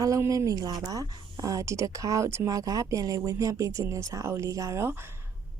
အားလုံးပဲမင်္ဂလာပါအာဒီတစ်ခါကျမကပြန်လည်ဝင်မျှပေးခြင်းတဲ့စာအုပ်လေးကတော့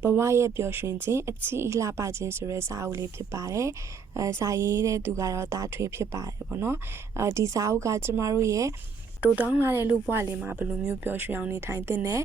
ဘဝရဲ့ပျော်ရွှင်ခြင်းအချီအလှပခြင်းဆိုတဲ့စာအုပ်လေးဖြစ်ပါတယ်အဲစာရေးတဲ့သူကတော့တာထွေဖြစ်ပါတယ်ပေါ့နော်အဲဒီစာအုပ်ကကျမတို့ရဲ့တိုးတောင်းလာတဲ့လူဘဝလေးမှာဘယ်လိုမျိုးပျော်ရွှင်အောင်နေထိုင်သင့်လဲ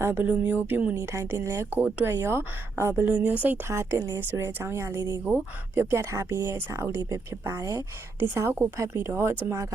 အဲဘယ်လိုမျိုးပြုမှုနေထိုင်သင့်လဲကိုယ့်အတွက်ရောအဲဘယ်လိုမျိုးစိတ်ထားသင့်လဲဆိုတဲ့အကြောင်းအရာလေးတွေကိုပြောပြထားပေးတဲ့စာအုပ်လေးပဲဖြစ်ပါတယ်ဒီစာအုပ်ကိုဖတ်ပြီးတော့ကျမက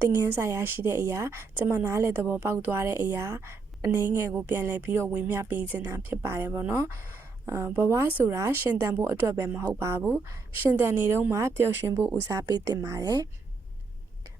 တင်ငင်းစာရရှိတဲ့အရာကျမနားလေသဘောပေါက်သွားတဲ့အရာအနှင်းငယ်ကိုပြန်လည်ပြီးတော့ဝင်မျှပေးခြင်းတာဖြစ်ပါတယ်ပေါ့နော်အာဘဝဆိုတာရှင်တန်ဖို့အတွက်ပဲမဟုတ်ပါဘူးရှင်တန်နေတော့မှပျော်ရွှင်ဖို့ဦးစားပေးတင်ပါတယ်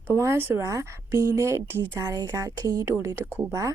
ဘဝဆိုတာဘီနဲ့ဒီကြားတွေကခရီးတိုလေးတစ်ခုပါ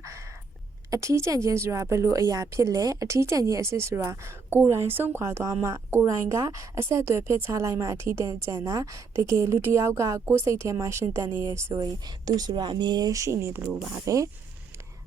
အထီးကျန်ခြင်းဆိုတာဘယ်လိုအရာဖြစ်လဲအထီးကျန်ခြင်းအစစ်ဆိုတာကိုယ်တိုင်ဆုံးခွာသွားမှကိုယ်တိုင်ကအဆက်အသွယ်ဖြစ်ချလိုက်မှအထီးတန်ကျန်တာတကယ်လူတစ်ယောက်ကကိုယ်စိတ်ထဲမှာရှင်တန်နေရဆိုရင်သူဆိုတာအမြဲရှိနေသလိုပါပဲ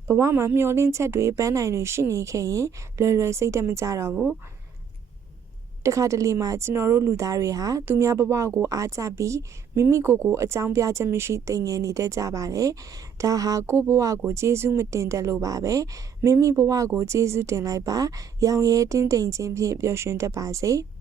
ဘဝမှာမျောလင့်ချက်တွေပန်းနိုင်တွေရှိနေခဲ့ရင်လွယ်လွယ်စိတ်တက်မကြတော့ဘူး တခါတလေမှာကျွန်တော်တို့လူသားတွေဟာသူများဘဝကိုအားကျပြီးမိမိကိုယ်ကိုအကြောင်းပြချက်မရှိသိငယ်နေတတ်ကြပါတယ်။ဒါဟာကိုယ့်ဘဝကိုကျေးဇူးမတင်တတ်လို့ပါပဲ။မိမိဘဝကိုကျေးဇူးတင်လိုက်ပါ။ရောင်ရဲတင်းတိမ်ခြင်းဖြင့်ပျော်ရွှင်တတ်ပါစေ။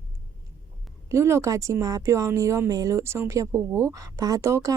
လူလောကကြီးမှာပျော်အောင်နေတော့မယ်လို့ဆုံးဖြတ်ဖို့ကိုဘာတော့က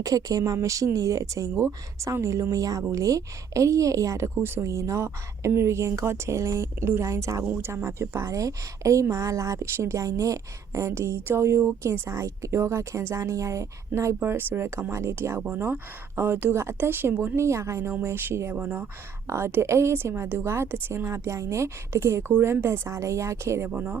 အခက်ခဲမှမရှိနေတဲ့အချိန်ကိုစောင့်နေလို့မရဘူးလေအဲ့ဒီရဲ့အရာတစ်ခုဆိုရင်တော့ American Got Talent လူတိုင်းကြားဖို့ကြားမှာဖြစ်ပါတယ်အဲ့ဒီမှာလာရှင်ပြိုင်နဲ့အဲဒီကြောရိုးကင်ဆာယောဂခံစားနေရတဲ့ Nightbird ဆိုတဲ့ကောင်မလေးတယောက်ပေါ့နော်အော်သူကအသက်ရှင်ဖို့200ခိုင်နှုန်းပဲရှိတယ်ပေါ့နော်အော်ဒီအဲ့ဒီအချိန်မှာသူကတချင်းလာပြိုင်နေတကယ် Golden Buzzer လည်းရခဲ့တယ်ပေါ့နော်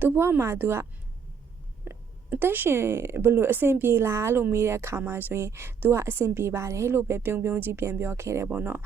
သူဘဝမှာသူက အသက်ရှင်ဘယ်လိုအဆင်ပြေလားလို့မေးတဲ့အခါမှာဆိုရင် तू ကအဆင်ပြေပါတယ်လို့ပဲပြုံပြုံကြီးပြန်ပြောခဲ့တယ်ပေါ့နော်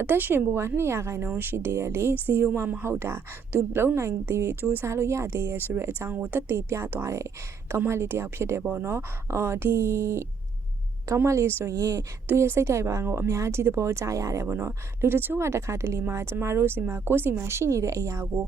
အသက်ရှင်ဖို့က200ခိုင်နှုန်းရှိသေးတယ်လေ0မှမဟုတ်တာသူလုံနိုင်သေးပြီးစူးစမ်းလို့ရသေးရဲ့ဆိုတဲ့အကြောင်းကိုတက်သေးပြသွားတယ်ကောင်မလေးတယောက်ဖြစ်တယ်ပေါ့နော်အော်ဒီ ကောင်းမလေးဆိုရင်သူ့ရဲ့စိတ်တိုက်ပါကိုအများကြီးသဘောကျရတယ်ပေါ့နော်လူတချို့ကတခါတလေမှာကျမတို့စီမှာကိုယ်စီမှာရှိနေတဲ့အရာကို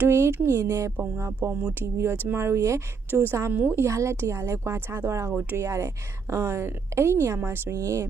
တွေးမြင်တဲ့ပုံကပေါ်မူတည်ပြီးတော့ကျမတို့ရဲ့စူးစမ်းမှုအရာလက်တရားလဲကွာခြားသွားတာကိုတွေ့ရတယ်အဲအဲ့ဒီနေရာမှာဆိုရင်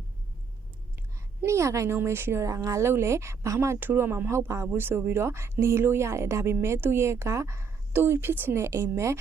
နှစ်ရာခိုင်နှုန်းပဲရှိတော့တာငါလှုပ်လဲဘာမှထူးတော့မှာမဟုတ်ပါဘူးဆိုပြီးတော့နေလို့ရတယ်ဒါပေမဲ့သူ့ရဲ့ကသူဖြစ်ချင်တဲ့အိမ်မဲ့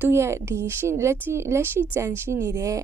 သူ့ရဲ့ဒီရှိလက်ရှိလက်ရှိကြံရှိနေတဲ့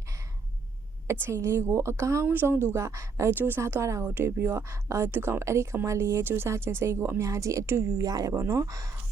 အချိန်လေးကိုအကောင်းဆုံးသူကအဲစူးစမ်းသွားတာကိုတွေ့ပြီးတော့အဲသူကောင်အဲ့ဒီကမလေးရဲ့စူးစမ်းခြင်းစိတ်ကိုအများကြီးအတူယူရတယ်ပေါ့နော်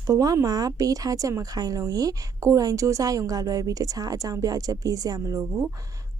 ဘဝမှာပေးထားချက်မခိုင်လုံရင်ကိုယ်တိုင်စူးစမ်းရုံကလွယ်ပြီးတခြားအကြောင်းပြချက်ပေးစရာမလိုဘူး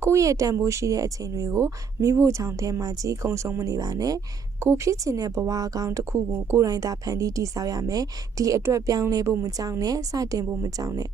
ကိုယ့်ရဲ့တန်ဖိုးရှိတဲ့အချိန်တွေကိုမိဖို့ချောင်ထဲမှာကြီးကုံဆုံးမနေပါနဲ့ကိုဖြစ်ချင်တဲ့ဘဝအကောင်းတစ်ခုကိုကိုယ်တိုင်သာဖန်တီးတည်ဆောက်ရမယ်ဒီအတွက်ပြောင်းလဲဖို့မကြောက်နဲ့စတင်ဖို့မကြောက်နဲ့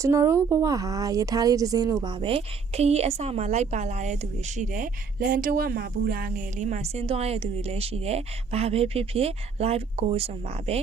ကျွန်တော်တို့ဘဝဟာယထာလေးတစ်စင်းလိုပါပဲခရီးအစမှာလိုက်ပါလာတဲ့သူတွေရှိတယ်လန်တဝက်မှာဘူရာငယ်လေးမှာဆင်းသွားတဲ့သူတွေလည်းရှိတယ်ဘာပဲဖြစ်ဖြစ် live goals on ပါပဲ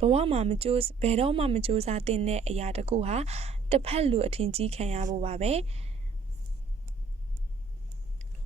ဘဝမှာမကြိုးဘယ်တော့မှမကြိုးစားတဲ့အရာတခုဟာတစ်ဖက်လူအထင်ကြီးခံရဖို့ပါပဲ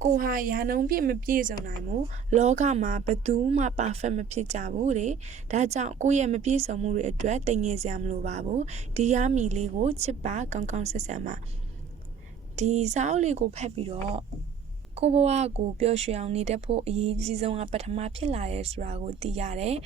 ကိုဟာရာနှုံပြည့်မပြည့်စုံနိုင်ဘူးလောကမှာဘယ်သူမှ perfect မဖြစ်ကြဘူးတဲ့ဒါကြောင့်ကိုယ့်ရဲ့မပြည့်စုံမှုတွေအတွက်တိမ်ငယ်စရာမလိုပါဘူးဒီရမီလေးကိုချစ်ပါကောင်းကောင်းဆက်ဆက်ပါဒီစာအုပ်လေးကိုဖတ်ပြီးတော့ကိုဘဝကိုပျော်ရွှင်အောင်နေတတ်ဖို့အရေးကြီးဆုံးကပထမဖြစ်လာရဲဆိုတာကိုသိရတယ်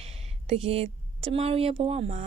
တကယ်ကျမတို့ရဲ့ဘဝမှာ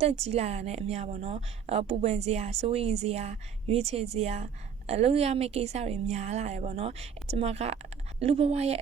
တက်ကြီးလာတာနဲ့အများပေါ့နော်အပူပန်စရာစိုးရင်စရာရွေးချယ်စရာအ လုပ်ရမယ့်ကိစ္စတွေများလာတယ်ပေါ့နော်ကျမကလူဘဝရဲ့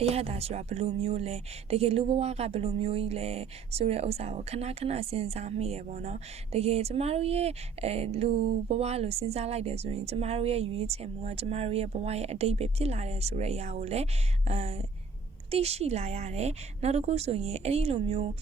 အရသာဆိုတာဘယ်လိုမျိုးလဲတကယ်လူဘဝကဘယ်လိုမျိုးကြီးလဲဆိုတဲ့ဥစ္စာကိုခဏခဏစဉ်းစားမိတယ်ပေါ့နော်တကယ်ကျမတို့ရဲ့အဲလူဘဝလို့စဉ်းစားလိုက်တယ်ဆိုရင်ကျမတို့ရဲ့ရွေးချယ်မှုကကျမတို့ရဲ့ဘဝရဲ့အတိတ်ပဲဖြစ်လာတယ်ဆိုတဲ့အရာကိုလည်းအဲသိရှိလာရတယ်နောက်တစ်ခုဆိုရင်အဲ့ဒီလိုမျိုး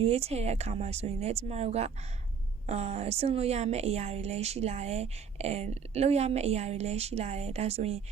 ရွေးချယ်တဲ့အခါမှာဆိုရင်လည်းကျမတို့က အာစွန့်လို့ရမယ့်အရာတွေလည်းရှိလာတယ်အဲလုပ်ရမယ့်အရာတွေလည်းရှိလာတယ်ဒါဆိုရင်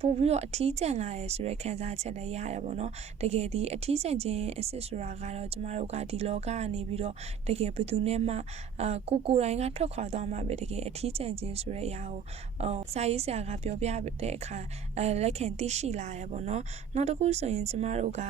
ပို့ပြီးတော့အထီးကျန်လာတယ်ဆိုတဲ့ခံစားချက်လည်းရတယ်ပေါ့နော်တကယ်ဒီအထီးကျန်ခြင်းအစ်စ်ဆိုတာကတော့ကျမတို့ကဒီလောကကနေပြီးတော့တကယ်ဘယ်သူနဲ့မှအာကိုကိုတိုင်းကထွက်ခွာသွားမှပဲတကယ်အထီးကျန်ခြင်းဆိုတဲ့အရာကိုဟိုစာရေးဆရာကပြောပြတဲ့အခါအဲလက်ခံသိရှိလာတယ်ပေါ့နော်နောက်တစ်ခုဆိုရင်ကျမတို့က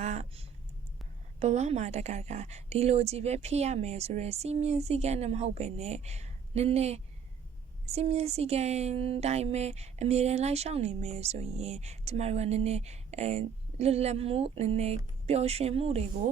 ဘဝမှာတကကဒီလိုကြီးပဲဖြစ်ရမယ်ဆိုရယ်စီမင်းစည်းကမ်းနဲ့မဟုတ်ပဲနဲ့နည်းနည်းစီမင်းစီကန်တိုင်းပဲအမြဲတမ်းလိုက်ရှောင်နေမယ်ဆိုရင်ကျမတို့ကနည်းနည်းအဲလွတ်လပ်မှုနည်းနည်းပျော်ရွှင်မှုတွေကို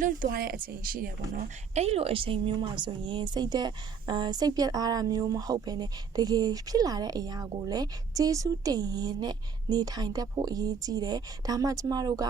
လွတ်သွားတဲ့အချိန်ရှိတယ်ပေါ့နော်အဲ့လိုအချိန်မျိုးမှာဆိုရင်စိတ်သက်အဲစိတ်ပြတ်အားတာမျိုးမဟုတ်ဘဲနဲ့တကယ်ဖြစ်လာတဲ့အရာကိုလည်းကျေးဇူးတင်ရင်းနဲ့နေထိုင်တတ်ဖို့အရေးကြီးတယ်ဒါမှကျမတို့က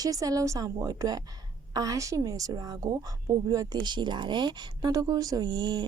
ရှေ့ဆက်လှုပ်ဆောင်ဖို့အတွက် အားရှိမယ်ဆိုတာကိုပို့ပြီးတော့သိရှိလာတယ်။နောက်တစ်ခုဆိုရင်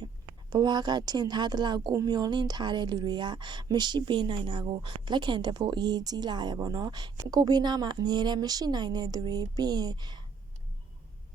ဘဝကထင်ထားသလောက်ကိုမျောလင့်ထားတဲ့လူတွေကမရှိပေးနိုင်တာကိုလက်ခံတတ်ဖို့အရေးကြီးလာတယ်ပေါ့နော်။ကိုဘေးနားမှာအမြဲတမ်းမရှိနိုင်တဲ့သူတွေပြီးရင်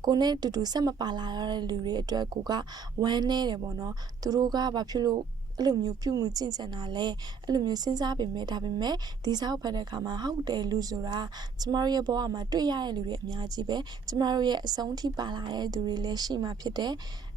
ကိုနဲ့တူတူဆက်မပါလာရတဲ့လူတွေအတွက်ကိုကဝမ်းနေတယ်ပေါ့နော်။သူတို့ကဘာဖြစ်လို့ အဲ့လိုမျိုးပြုမှုကျင့်ကြံတာလဲအဲ့လိုမျိုးစဉ်းစားပေမဲ့ဒါပေမဲ့ဒီစာအုပ်ဖတ်တဲ့အခါမှာဟုတ်တယ်လူဆိုတာကျမတို့ရဲ့ဘဝမှာတွေ့ရတဲ့လူတွေအများကြီးပဲကျမတို့ရဲ့အဆုံးထိပါလာတဲ့သူတွေလည်းရှိမှဖြစ်တယ်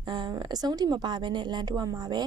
အမ်အဆုံးထိမပါဘဲနဲ့လန်တွက်မှာပဲ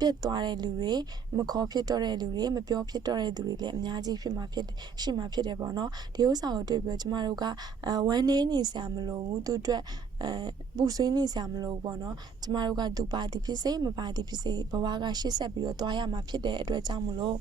ပြတ်သွားတဲ့လူတွေမခေါ်ဖြစ်တော့တဲ့လူတွေမပြောဖြစ်တော့တဲ့သူတွေလည်းအများကြီးဖြစ်မှာဖြစ်တယ်ရှိမှာဖြစ်တယ်ပေါ့နော်ဒီဥစ္စာကိုတွေ့ပြီးတော့ကျမတို့ကအဲဝမ်းနေနေစရာမလိုဘူးသူအတွက်အဲပူဆွေးနေစရာမလိုဘူးပေါ့နော်ကျမတို့ကသူပါသည်ဖြစ်စေမပါသည်ဖြစ်စေဘဝကရှေ့ဆက်ပြီးတော့သွားရမှာဖြစ်တဲ့အတွက်ကြောင့်မလို့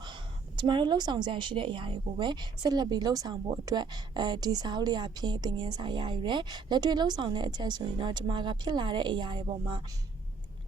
ကျမတို့လှုပ်ဆောင်စရာရှိတဲ့အရာတွေကိုပဲဆက်လက်ပြီးလှုပ်ဆောင်ဖို့အတွက်အဲဒီစာအုပ်လေးအဖြစ်သင်ခန်းစာရယူတယ်လက်တွေ့လှုပ်ဆောင်တဲ့အချက်ဆိုရင်တော့ကျမကဖြစ်လာတဲ့အရာတွေပေါ်မှာ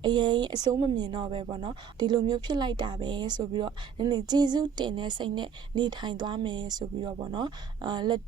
အရင်အစိုးမမြင်တော့ပဲပေါ့နော်ဒီလိုမျိုးဖြစ်လိုက်တာပဲဆိုပြီးတော့နည်းနည်းကျေးဇူးတင်တဲ့စိတ်နဲ့နေထိုင်သွားမယ်ဆိုပြီးတော့ပေါ့နော်အာလက်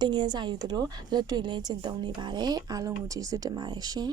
တင်ငယ်စာယူသလိုလက်တွေ့လဲကျင့်သုံးနေပါတယ်အားလုံးကိုကျေးဇူးတင်ပါတယ်ရှင်